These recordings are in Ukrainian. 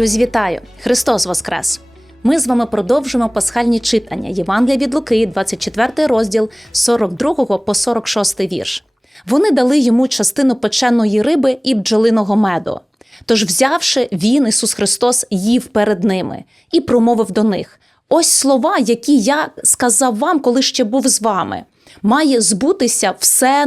Друзі, вітаю! Христос Воскрес! Ми з вами продовжимо пасхальні читання Євангелія від Луки, 24 розділ 42 по 46 вірш. Вони дали йому частину печеної риби і бджолиного меду. Тож, взявши він, Ісус Христос, їв перед ними і промовив до них: Ось слова, які я сказав вам, коли ще був з вами. Має збутися все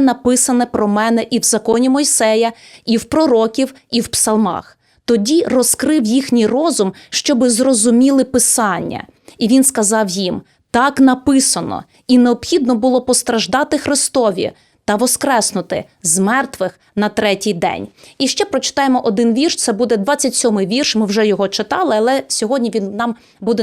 написане про мене і в законі Мойсея, і в пророків, і в псалмах. Тоді розкрив їхній розум, щоби зрозуміли писання. І він сказав їм: так написано, і необхідно було постраждати Христові та воскреснути з мертвих на третій день. І ще прочитаємо один вірш. Це буде 27-й вірш. Ми вже його читали, але сьогодні він нам буде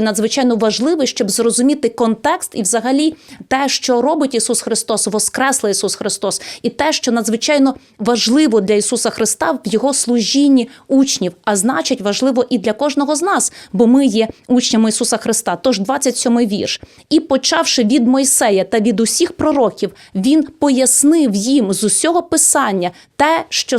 надзвичайно важливий, щоб зрозуміти контекст і, взагалі, те, що робить Ісус Христос, воскреслий Ісус Христос, і те, що надзвичайно важливо для Ісуса Христа в Його служінні учнів, а значить, важливо і для кожного з нас, бо ми є учнями Ісуса Христа. Тож 27-й вірш. І почавши від Мойсея та від усіх пророків, він пояснив їм з усього писання те, що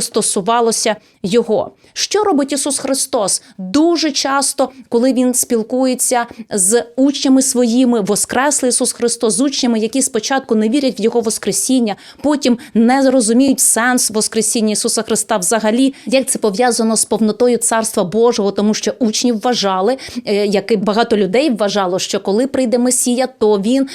стосувалося його. Що робить Ісус Христос? Дуже часто, коли він спілкується з учнями своїми, воскреслий Ісус Христос з учнями, які спочатку не вірять в Його Воскресіння, потім не розуміють сенс Воскресіння Ісуса Христа, взагалі, як це пов'язано з повнотою Царства Божого, тому що учні вважали, е, як і багато людей вважало, що коли прийде Месія, то він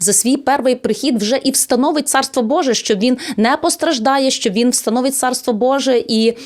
за свій перший прихід вже і встановить Царство Боже, що він не постраждає, що він встановить Царство Боже і е,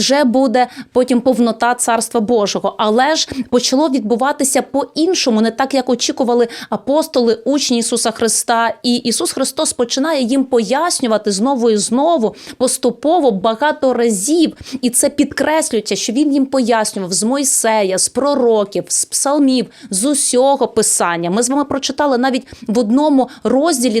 вже буде потім повнота Царства Божого. Але ж почало відбуватися по-іншому, не так як очікували апостоли, учні Ісуса Христа. І Ісус Христос починає їм пояснювати знову і знову поступово багато разів, і це підкреслюється, що він їм пояснював з Мойсея, з пророків, з псалмів, з усього писання. Ми з вами прочитали навіть в одному розділі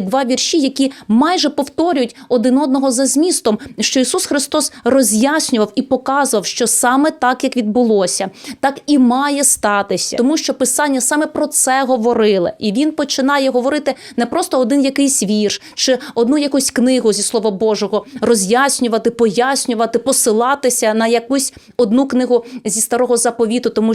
два вірші, які майже повторюють один одного за змістом, що Ісус Христос роз'яснював і показував, що саме так, як відбулося, так і має статися, тому що Писання саме про це говорило. І він починає говорити не просто один якийсь вірш чи одну якусь книгу зі Слова Божого, роз'яснювати, пояснювати, посилатися на якусь одну книгу зі старого заповіту, тому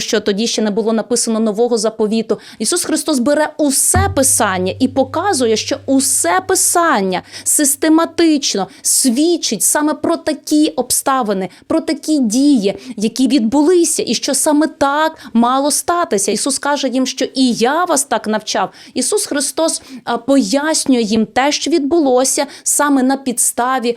що тоді ще не було написано нового заповіту. Ісус Христос бере усе писання і показує, що усе писання систематично свідчить саме про такі обставини, про такі дії, які відбулися, і що саме так мало статися. Ісус каже їм, що і я вас так навчав. Ісус Христос пояснює їм те, що відбулося саме на підставі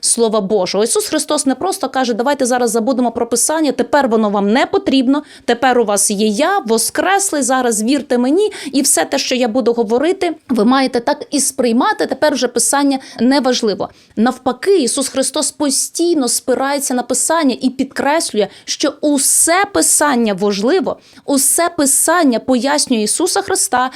Слова Божого. Ісус Христос не просто каже, давайте зараз забудемо про Писання, тепер воно вам не потрібно. Тепер у вас є я, воскреслий. Зараз вірте мені, і все те, що я буду говорити, ви маєте так і сприймати. Тепер вже писання не важливо. Навпаки, Ісус Христос постійно спирається на Писання і підкреслює, що усе писання важливо, усе писання пояснює Ісуса Христа,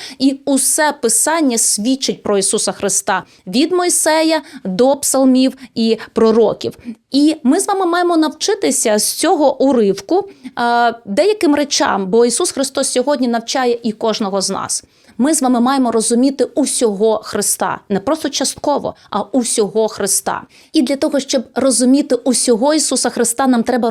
і усе писання свідчить про Ісуса Христа від Мойсея до псалмів і пророків. І ми з вами маємо навчитися з цього уривку е, деяким речам, бо Ісус Христос сьогодні навчає і кожного з нас. Ми з вами маємо розуміти усього Христа, не просто частково, а усього Христа. І для того, щоб розуміти усього Ісуса Христа, нам треба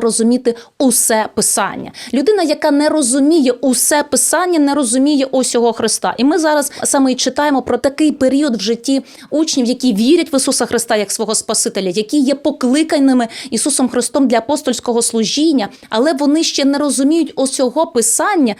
розуміти усе Писання. Людина, яка не розуміє усе Писання, не розуміє усього Христа. І ми зараз саме і читаємо про такий період в житті учнів, які вірять в Ісуса Христа як свого Спасителя, які є покликаними Ісусом Христом для апостольського служіння, але вони ще не розуміють усього Писання,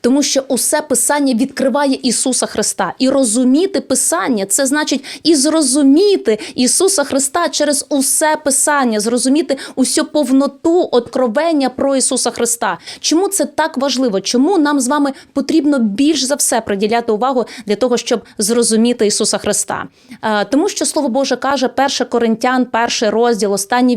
тому що усе Писання відкриває Ісуса Христа. І розуміти Писання це значить і зрозуміти Ісуса Христа через усе Писання, зрозуміти усю повноту откровення про Ісуса Христа. Чому це так важливо? Чому нам з вами потрібно більш за все приділяти увагу для того, щоб зрозуміти Ісуса Христа? Е, Тому що Слово Боже каже, 1 Коринтян, перший розділ, останні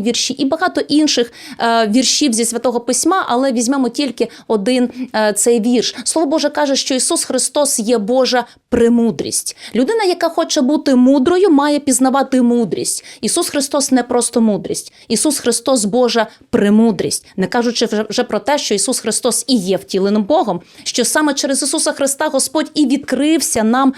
вірші і багато інших е, віршів зі святого письма, але візьмемо тільки один е, цей вірш. Слово Боже каже, що Ісус Христос є є Божа премудрість. Людина, яка хоче бути мудрою, має пізнавати мудрість. Ісус Христос не просто мудрість. Ісус Христос Божа премудрість, не кажучи вже- про те, що Ісус Христос і є втіленим Богом, що саме через Ісуса Христа Господь і відкрився нам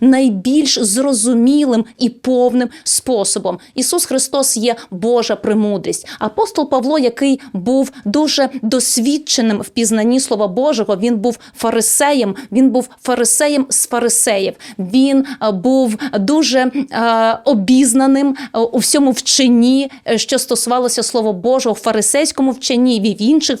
найбільш зрозумілим і повним способом. Ісус Христос є Божа премудрість. Апостол Павло, який був дуже досвідченим в пізнанні Слова Божого, він був фарисеєм, він був фарисеєм з фарисеїв. Він е, був дуже е, обізнаним е, у всьому вченні, що стосувалося Слова Божого, в фарисейському вченні і в інших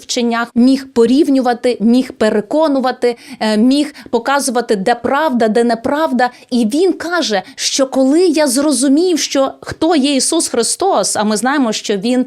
вченнях, міг порівнювати, міг переконувати, міг показувати, де правда, де неправда. І він каже, що коли я зрозумів, що хто є Ісус Христос, а ми знаємо, що він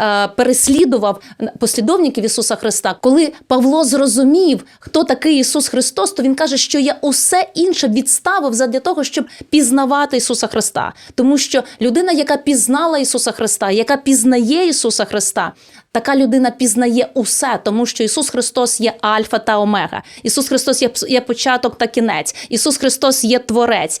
переслідував послідовників Ісуса Христа, коли Павло зрозумів, хто такий Ісус Христос, то він каже, що я усе інше відставив задля того, щоб пізнавати Ісуса Христа. Тому що людина, яка пізнала Ісуса Христа, яка пізнає Ісуса Христа, така людина пізнає усе, тому що Ісус Христос є Альфа та Омега. Ісус Христос є, є початок та кінець. Ісус Христос є Творець.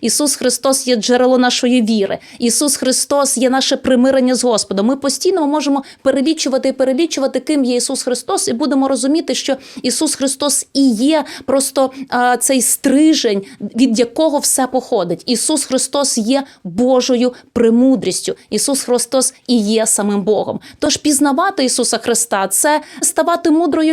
Ісус Христос є джерело нашої віри. Ісус Христос є наше примирення з Господом. Ми постійно можемо перелічувати і перелічувати, ким є Ісус Христос, і будемо розуміти, що Ісус Христос і є просто а, цей стрижень, від якого все походить. Ісус Христос є Божою премудрістю. Ісус Христос і є самим Богом. Тож пізнавати Ісуса Христа це ставати мудрою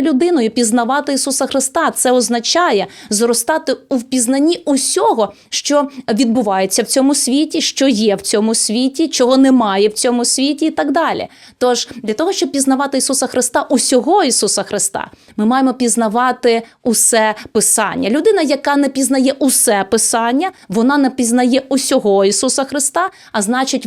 людиною. Пізнавати Ісуса Христа це означає зростати у впізнанні усього, що відбувається в цьому світі, що є в цьому світі, чого немає в цьому світі, і так далі. Тож для того, щоб пізнавати Ісуса Христа, усього Ісуса Христа, ми маємо пізнавати усе Писання. Людина, яка не пізнає усе Писання, вона не пізнає усього Ісуса Христа, а значить,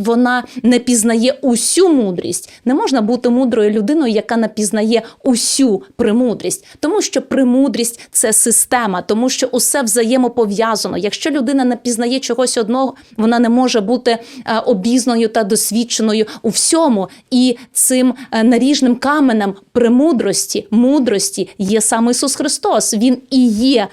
вона не пізнає усю мудрість. Не можна бути мудрою людиною, яка не пізнає усю премудрість, тому що премудрість це система, тому що усе взаємопов'язано. Якщо людина не пізнає чогось одного, вона не може бути е, обізнаною та досвідченою у всьому. І цим е, наріжним каменем премудрості, мудрості є саме Ісус Христос. Він і є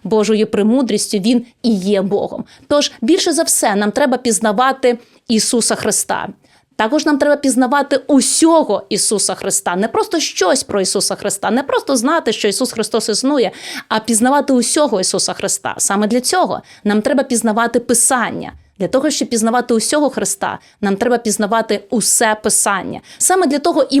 Божою премудрістю, Він і є Богом. Тож більше за все нам треба пізнавати Ісуса Христа. Також нам треба пізнавати усього Ісуса Христа, не просто щось про Ісуса Христа, не просто знати, що Ісус Христос існує, а пізнавати усього Ісуса Христа. Саме для цього нам треба пізнавати Писання. Для того, щоб пізнавати усього Христа, нам треба пізнавати усе Писання. Саме для того і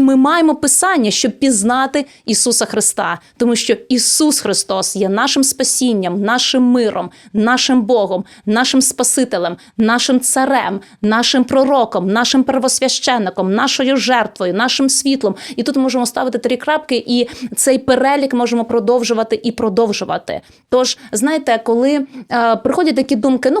ми маємо Писання, щоб пізнати Ісуса Христа, тому що Ісус Христос є нашим спасінням, нашим миром, нашим Богом, нашим Спасителем, нашим царем, нашим пророком, нашим первосвященником, нашою жертвою, нашим світлом. І тут можемо ставити три крапки, і цей перелік можемо продовжувати і продовжувати. Тож, знаєте, коли е, приходять такі думки, ну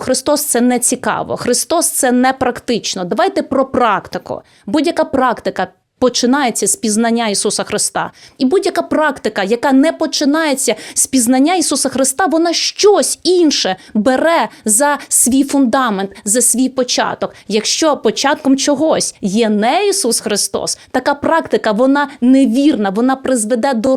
Христос це не цікаво, Христос це не практично. Давайте про практику. Будь-яка практика. Починається з пізнання Ісуса Христа. І будь-яка практика, яка не починається з пізнання Ісуса Христа, вона щось інше бере за свій фундамент, за свій початок. Якщо початком чогось є не Ісус Христос, така практика вона невірна, вона призведе до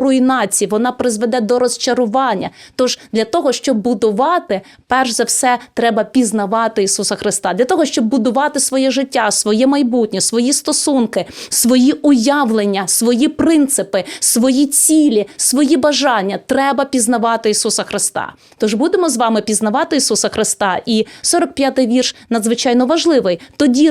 руйнації, вона призведе до розчарування. Тож для того, щоб будувати, перш за все, треба пізнавати Ісуса Христа. Для того, щоб будувати своє життя, своє майбутнє, свої стосунки, свої уявлення, свої принципи, свої цілі, свої бажання, треба пізнавати Ісуса Христа. Тож будемо з вами пізнавати Ісуса Христа. І 45-й вірш надзвичайно важливий. Тоді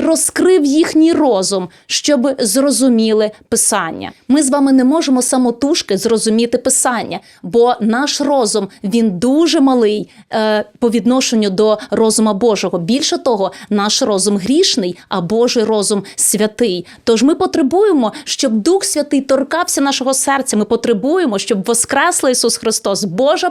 розкрив їхній розум, щоб зрозуміли Писання. Ми з вами не можемо самотужки зрозуміти Писання, бо наш розум він дуже малий е, по відношенню до розума Божого. Більше того, наш розум грішний, а Божий розум святий. Тож ми потребуємо, щоб Дух Святий торкався нашого серця. Ми потребуємо, щоб воскреслий Ісус Христос, Божа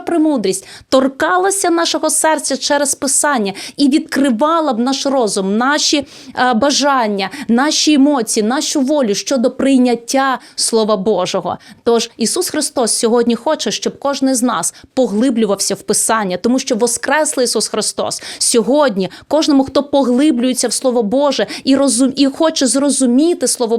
премудрість, торкалася нашого серця через Писання і відкривала б наш розум, наші е, бажання, наші емоції, нашу волю щодо прийняття Слова Божого. Тож Ісус Христос сьогодні хоче, щоб кожен з нас поглиблювався в Писання, тому що воскреслий Ісус Христос сьогодні кожному, хто поглиблюється в Слово Боже і розум і хоче зрозуміти Слово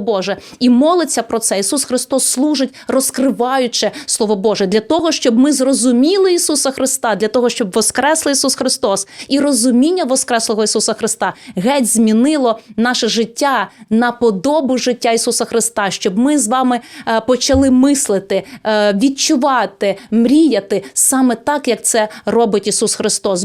Боже, і молиться про це. Ісус Христос служить, розкриваючи Слово Боже, для того, щоб ми зрозуміли Ісуса Христа, для того, щоб воскресли Ісус Христос, і розуміння Воскреслого Ісуса Христа геть змінило наше життя на подобу життя Ісуса Христа, щоб ми з вами е, почали мислити, е, відчувати, мріяти саме так, як це робить Ісус Христос,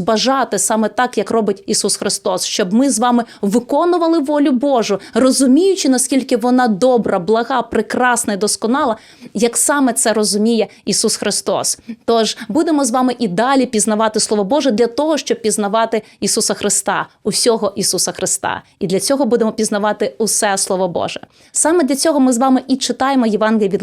бажати саме так, як робить Ісус Христос, щоб ми з вами виконували волю Божу, розуміючи, наскільки вона добра, блага, прекрасна і досконала, як саме це розуміє Ісус Христос. Тож будемо з вами і далі пізнавати Слово Боже для того, щоб пізнавати Ісуса Христа, усього Ісуса Христа. І для цього будемо пізнавати усе Слово Боже. Саме для цього ми з вами і читаємо Євангеліє від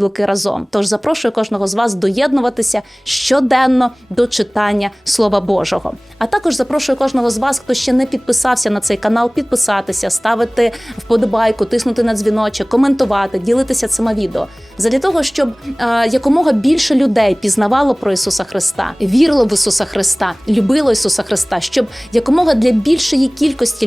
Луки разом. Тож запрошую кожного з вас доєднуватися щоденно до читання Слова Божого. А також запрошую кожного з вас, хто ще не підписався на цей канал, підписатися, ставити вподобайку, тиснути на дзвіночок, коментувати, ділитися цими відео. Задля того, щоб е, якомога більше людей пізнавало про Ісуса Христа, вірило в Ісуса Христа, любило Ісуса Христа, щоб якомога для більшої кількості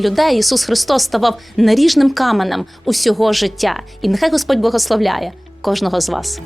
людей Ісус Христос ставав наріжним каменем усього життя. І нехай Господь благословляє кожного з вас.